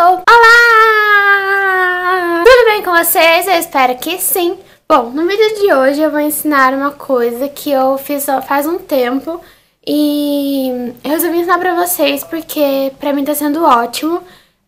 Alô! Olá! Tudo bem com vocês? Eu espero que sim. Bom, no vídeo de hoje eu vou ensinar uma coisa que eu fiz faz um tempo e eu resolvi ensinar pra vocês porque pra mim tá sendo ótimo.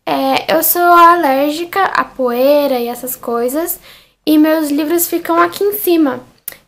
É, eu sou alérgica a poeira e essas coisas e meus livros ficam aqui em cima.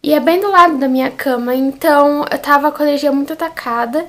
E é bem do lado da minha cama, então eu tava com a alergia muito atacada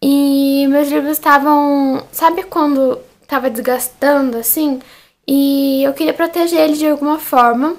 e meus livros estavam. Sabe quando tava desgastando assim? E eu queria proteger eles de alguma forma.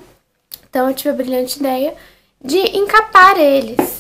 Então eu tive a brilhante ideia de encapar eles.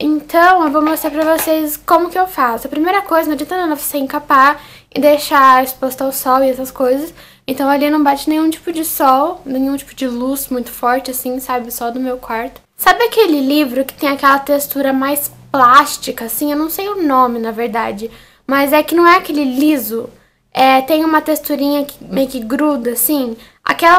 Então eu vou mostrar pra vocês como que eu faço. A primeira coisa, não adianta nada você encapar e deixar exposto ao sol e essas coisas. Então ali não bate nenhum tipo de sol, nenhum tipo de luz muito forte assim, sabe? Só do meu quarto. Sabe aquele livro que tem aquela textura mais plástica, assim, eu não sei o nome, na verdade. Mas é que não é aquele liso. É, tem uma texturinha que meio que gruda, assim. Aquela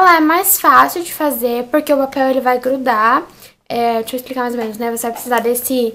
lá é mais fácil de fazer, porque o papel ele vai grudar. É, deixa eu explicar mais ou menos, né? Você vai precisar desse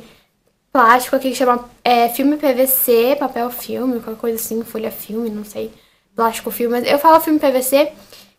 plástico aqui que chama é, filme PVC, papel filme, qualquer coisa assim, folha filme, não sei. Plástico filme, mas eu falo filme PVC,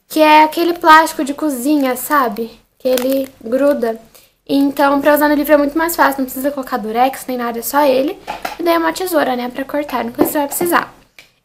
que é aquele plástico de cozinha, sabe? Que ele gruda. Então, pra usar no livro é muito mais fácil, não precisa colocar durex nem nada, é só ele. E daí uma tesoura, né, pra cortar, não você vai precisar.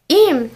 E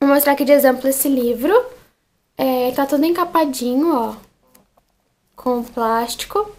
vou mostrar aqui de exemplo esse livro. É, tá todo encapadinho, ó, com plástico.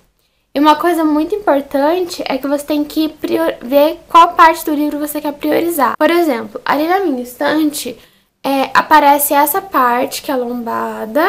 E uma coisa muito importante é que você tem que ver qual parte do livro você quer priorizar. Por exemplo, ali na minha estante é, aparece essa parte que é lombada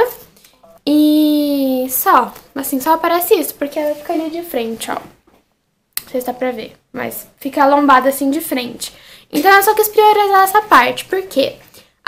e só, assim, só aparece isso, porque ela fica ali de frente, ó. Não sei se dá pra ver, mas fica lombada assim de frente. Então eu só quis priorizar essa parte, porque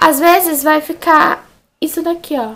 às vezes vai ficar isso daqui, ó.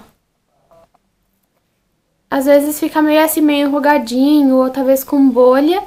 Às vezes fica meio assim, meio enrugadinho, ou talvez com bolha.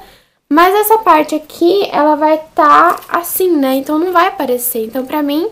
Mas essa parte aqui, ela vai estar tá assim, né? Então não vai aparecer. Então pra mim,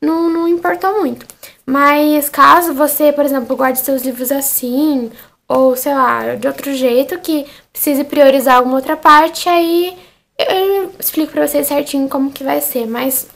não, não importou muito. Mas caso você, por exemplo, guarde seus livros assim, ou sei lá, de outro jeito, que precise priorizar alguma outra parte, aí eu explico pra vocês certinho como que vai ser. Mas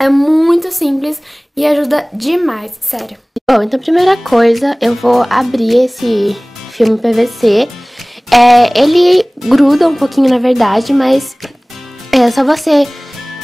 é muito simples e ajuda demais, sério. Bom, então primeira coisa, eu vou abrir esse filme PVC. É, ele gruda um pouquinho, na verdade, mas é só você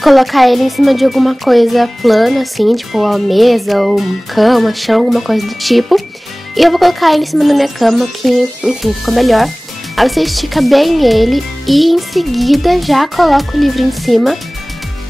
colocar ele em cima de alguma coisa plana, assim, tipo a mesa, ou cama, chão, alguma coisa do tipo. E eu vou colocar ele em cima da minha cama, que, enfim, ficou melhor. Aí você estica bem ele e em seguida já coloca o livro em cima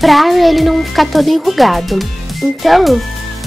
pra ele não ficar todo enrugado. Então,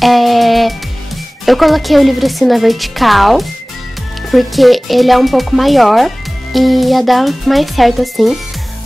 é, eu coloquei o livro assim na vertical, porque ele é um pouco maior e ia dar mais certo assim.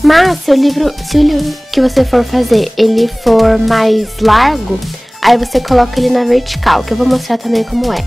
Mas se o livro, se o livro que você for fazer, ele for mais largo, aí você coloca ele na vertical, que eu vou mostrar também como é.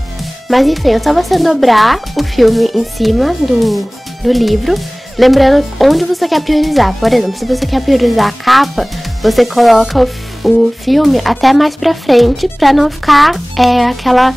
Mas enfim, é só você dobrar o filme em cima do, do livro, lembrando onde você quer priorizar. Por exemplo, se você quer priorizar a capa, você coloca o, o filme até mais pra frente, pra não ficar é, aquela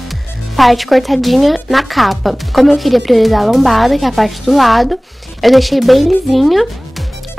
parte cortadinha na capa. Como eu queria priorizar a lombada, que é a parte do lado, eu deixei bem lisinha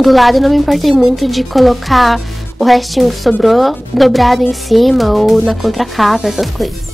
do lado eu não me importei muito de colocar o restinho que sobrou dobrado em cima ou na contracapa, essas coisas.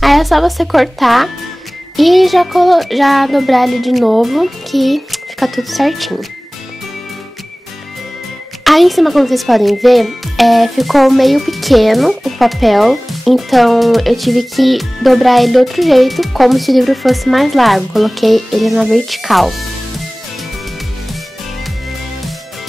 Aí é só você cortar e já, já dobrar ele de novo, que fica tudo certinho. Aí em cima, como vocês podem ver, é, ficou meio pequeno o papel, então eu tive que dobrar ele de outro jeito, como se o livro fosse mais largo. Coloquei ele na vertical.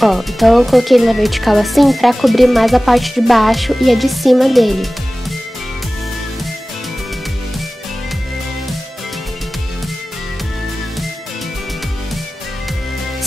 Ó, então eu coloquei ele na vertical assim pra cobrir mais a parte de baixo e a de cima dele.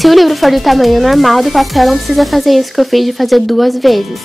Se o livro for do tamanho normal do papel, não precisa fazer isso que eu fiz de fazer duas vezes.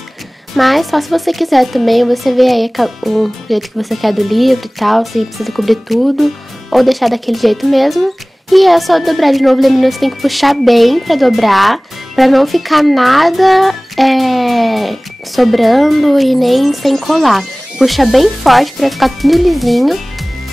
Mas só se você quiser também, você vê aí o jeito que você quer do livro e tal, se precisa cobrir tudo ou deixar daquele jeito mesmo. E é só dobrar de novo, lembrando que você tem que puxar bem para dobrar, para não ficar nada é, sobrando e nem sem colar. Puxa bem forte para ficar tudo lisinho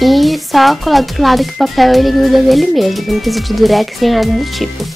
e só colar do outro lado que o papel ele gruda nele mesmo, não precisa de durex nem nada do tipo.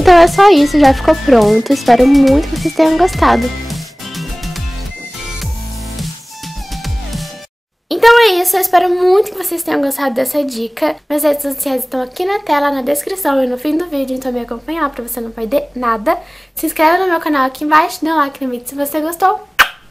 Então é só isso, já ficou pronto. Espero muito que vocês tenham gostado. Então é isso, eu espero muito que vocês tenham gostado dessa dica. Minhas redes sociais estão aqui na tela, na descrição e no fim do vídeo, então me acompanhar pra você não perder nada. Se inscreve no meu canal aqui embaixo, dê um like no vídeo se você gostou.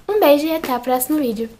Um beijo e até o próximo vídeo.